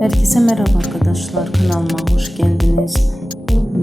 Herkese merhaba arkadaşlar kanalıma hoş geldiniz.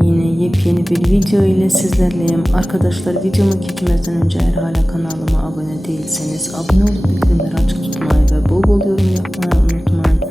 Yine yepyeni bir video ile sizlerleyim. Arkadaşlar videomu geçmeden önce eğer hala kanalıma abone değilseniz abone olup bildirimleri açık tutmayı ve bol bol yorum yapmayı unutmayın.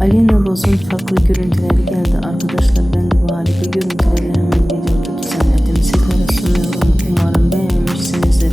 Alina Boz'un farklı görüntüleri geldi arkadaşlar. Ben de bu harika görüntüleri hemen videoda düzenledim. Sizlere sunuyorum. Umarım beğenmişsinizdir.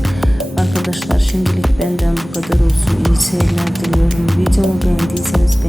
Arkadaşlar şimdilik benden bu kadar olsun. İyi seyirler diliyorum. Videomu beğendiyseniz